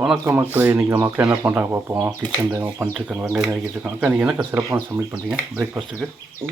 வணக்கம் மக்களே இன்றைக்கி நம்ம மக்கள் என்ன பண்ணுறாங்க பார்ப்போம். கிச்சனில் என்ன பண்ணிட்டுருக்காங்க வெங்காயம் நறுக்கிட்டு இருக்காங்க. அக்கா நீங்கள் என்னக்கா சிறப்பான சமையல் பண்ணுறீங்க பிரேக்ஃபாஸ்ட்டுக்கு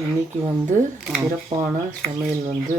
இன்னைக்கு வந்து சிறப்பான சமையல் வந்து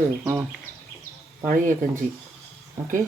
பழைய கஞ்சி. ஓகே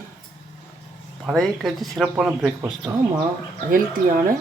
பழைய கட்சி சிறப்பான பிரேக்ஃபாஸ்ட்டா ஆமாம் ஹெல்த்தியான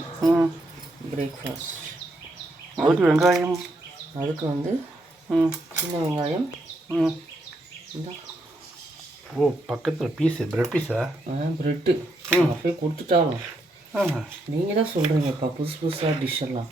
பிரேக்ஃபாஸ்ட் அதுக்கு வெங்காயம்? அதுக்கு வந்து ம். சின்ன வெங்காயம். ம். இந்த. ஓ பக்கத்தில் பீஸு பிரெட் பீஸா ப்ரெட்டு அப்படியே கொடுத்துட்டாலும். ஆ நீங்கள் தான் சொல்கிறீங்கப்பா புதுசு புதுசாக டிஷ் எல்லாம்.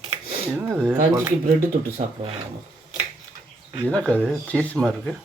என்னது? கஞ்சிக்கு ப்ரெட்டு தொட்டு சாப்பிடுவாங்க நம்ம. இது என்னக்கா அது சீஸ் மாதிரி இருக்கு.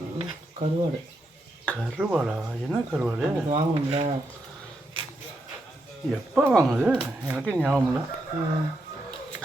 ம், கருவாடு. கருவாடா? என்ன கருவாடு? வாங்கணும்ல. எப்போ வாங்குது எனக்கு ஞாபகம் இல்லை.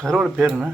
கருவாடு பேர் என்ன?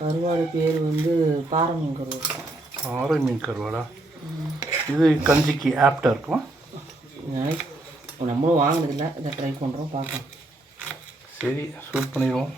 கருவாடு பேர் வந்து பாரமீன் கருவாடு. ஆரை மீன் கருவாடா? இது கஞ்சிக்கு ஆப்டாக இருக்கும். நம்மளும் வாங்கினதில்ல இதை ட்ரை பண்ணுறோம் பார்க்கலாம். சரி சூட் பண்ணிடுவோம்.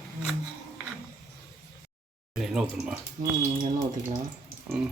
என்ன ஊற்றணுமா ம் எண்ணெய் ஊற்றிக்கலாம் ம்.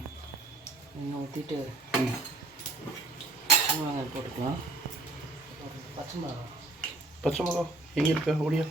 எண்ணெய் ஊற்றிட்டு வெங்காயம் போட்டுக்கலாம். பச்சை மிளகாய் பச்சை மிளகா எங்கே இருக்கா? ஓடியா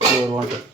ஒரு வாட்டர்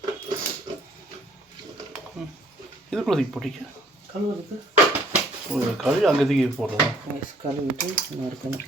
ம். இதுக்குள்ள தூக்கி போட்டிக்க கழுவுறதுக்கு. கழுவி அங்கே தூக்கி போடுறோம். எஸ் கழுவிட்டு நான் இருக்கணும்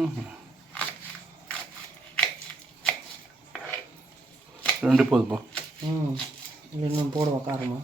ம் ரெண்டு போதுமா ம் இன்னும் போடுவோம் காரமா?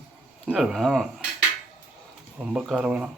இல்லை வேணாம். ரொம்ப காரம் வேணாம்.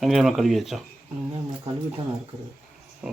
வெங்காயம் கழுவி வச்சா வெங்காயம் கழுவிட்டு தான் இருக்கிறது. ஓ.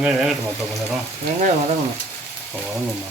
வெங்காயம் வேகட்டுமா அப்போ கொஞ்ச நேரம். வெங்காயம் வதங்கணும். வதங்கம்மா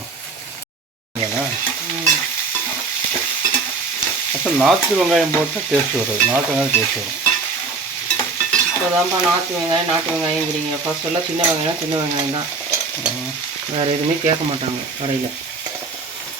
ஏன்னா அப்புறம் நாற்று வெங்காயம் போட்டால் டேஸ்ட் வராது. நாட்டு வெங்காயம் டேஸ்ட் வரும். இப்போதான்ப்பா நாட்டு வெங்காயம் நாட்டு வெங்காயங்கிறீங்க ஃபர்ஸ்ட் எல்லாம் சின்ன வெங்காயம் சின்ன வெங்காயம் தான். வேறு எதுவுமே கேட்க மாட்டாங்க கடையில்.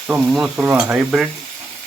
ஸோ மூணு சொல்கிறோம் ஹைப்ரிட்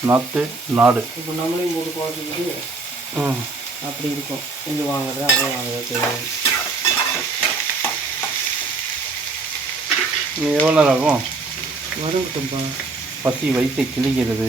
நாற்று நாடு. இப்போ நம்மளையும் மூணு ம். அப்படி இருக்கும். இது வாங்குறது அதை வாங்குறது. எவ்வளோ நேரம் ஆகும்? வதங்கட்டும்ப்பா பசி வயிற்றை கிழிக்கிறது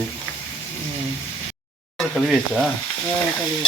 ம். கழுவி.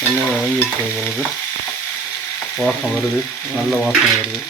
என்ன வதங்கி வருது வாசம் வருது. நல்ல வாசனை வருது.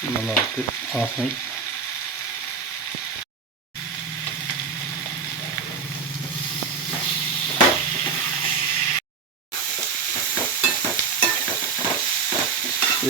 நல்லா இருக்கு. வாசனை.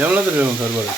எவ்வளோ தெரியும் கருவாடு?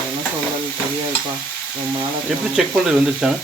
என்ன சொல்லல் தெரியாதுப்பா. ரொம்ப நாளாக எப்படி செக் பண்ணுறது வந்துருச்சாங்க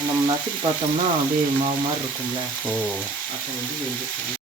நம்ம நசுக்கி பார்த்தோம்னா அப்படியே மாவு மாதிரி இருக்கும்ல. ஓ. அப்போ வந்து வெந்துச்சு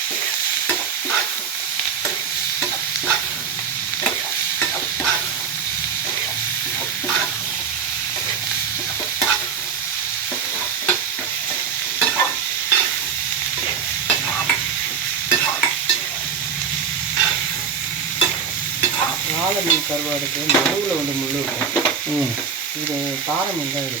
நாலு மீன் கருவாடுக்கு நடுவில் வந்து முள் இருக்கும் ம். இது பாறை மீன் தான் இது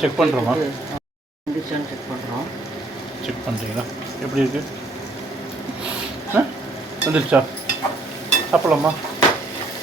செக் பண்ணுறோமா செக் பண்ணுறோம் செக் பண்ணுறீங்களா எப்படி இருக்கு? ஆ வந்துருச்சா? சாப்பிடலாமா?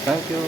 தேங்க்யூ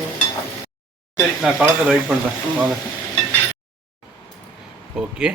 சரி நான் கலத்தில் வெயிட் பண்ணுறேன் வாங்க. ஓகே.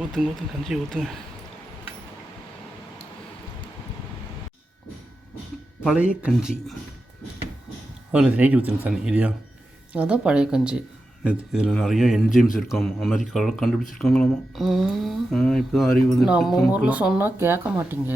ஊற்றுங்க ஊற்றுங்க கஞ்சி ஊற்றுங்க பழைய கஞ்சி. அதில் நெய் ஊற்றுங்க தண்ணி இல்லையா அதான் பழைய கஞ்சி. இதில் நிறைய என்ஜிம்ஸ் இருக்காமா? அமெரிக்காவில் கண்டுபிடிச்சிருக்காங்களாமா? இப்போ தான் அறிவு வந்து நம்ம ஊரில் சொன்னால் கேட்க மாட்டீங்க.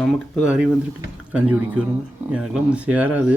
நமக்கு இப்போ தான் அறிவு வந்திருக்கு. கஞ்சி குடிக்க வரும். எனக்குலாம் வந்து சேராது.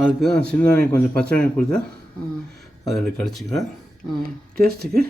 அதுக்கு தான் சின்ன வெங்காயம் கொஞ்சம் பச்சை கொடுத்தா அதில் கடிச்சிக்குவேன். டேஸ்ட்டுக்கு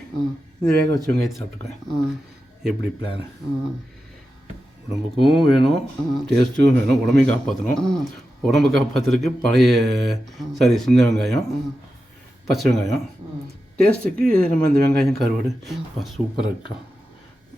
இந்த வேக வச்ச வெங்காயத்தை சாப்பிட்டுக்குவேன். எப்படி பிளான் உடம்புக்கும் வேணும். டேஸ்ட்டுக்கும் வேணும். உடம்பையும் காப்பாற்றணும் உடம்பு காப்பாற்றுறதுக்கு பழைய சாரி சின்ன வெங்காயம். பச்சை வெங்காயம். டேஸ்ட்டுக்கு நம்ம இந்த வெங்காயம் கருவாடு. அப்பா சூப்பராக இருக்கா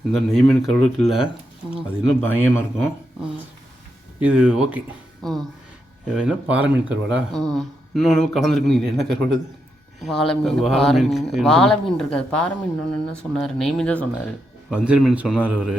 இந்த நெய் மீன் கருவாடு இல்லை. அது இன்னும் பயங்கரமாக இருக்கும். இது ஓகே என்ன பாறை மீன் கருவாடா? இன்னொன்று கலந்துருக்கு நீங்கள் என்ன கருவாடு அது? வாழை மீன் பாறை மீன் வாழை மீன் இருக்காது. பாறை மீன் ஒன்று என்ன சொன்னார்? நெய் மீன் தான் சொன்னார். வஞ்சர் மீன் சொன்னார் அவர்.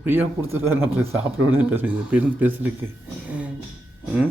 ஃப்ரீயாக கொடுத்ததா நான் அப்புறம் சாப்பிடணும்னு பேசுகிறேன் பேருந்து பேசுறதுக்கு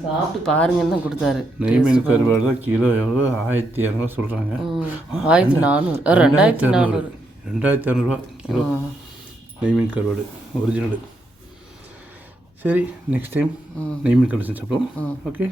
சாப்பிட்டு பாருங்கன்னு தான் கொடுத்தாரு. நெய் மீன் கருவாடு தான் கிலோ எவ்வளோ? ஆயிரத்தி இரநூறுவா சொல்கிறாங்க ஆயிரத்தி நானூறு. ரெண்டாயிரத்தி நானூறு. ரெண்டாயிரத்தி இரநூறுவா கிலோ. நெய் மீன் கருவாடு ஒரிஜினல் சரி நெக்ஸ்ட் டைம் நெய் மீன் கருவாடு சாப்பிடுவோம். ஓகே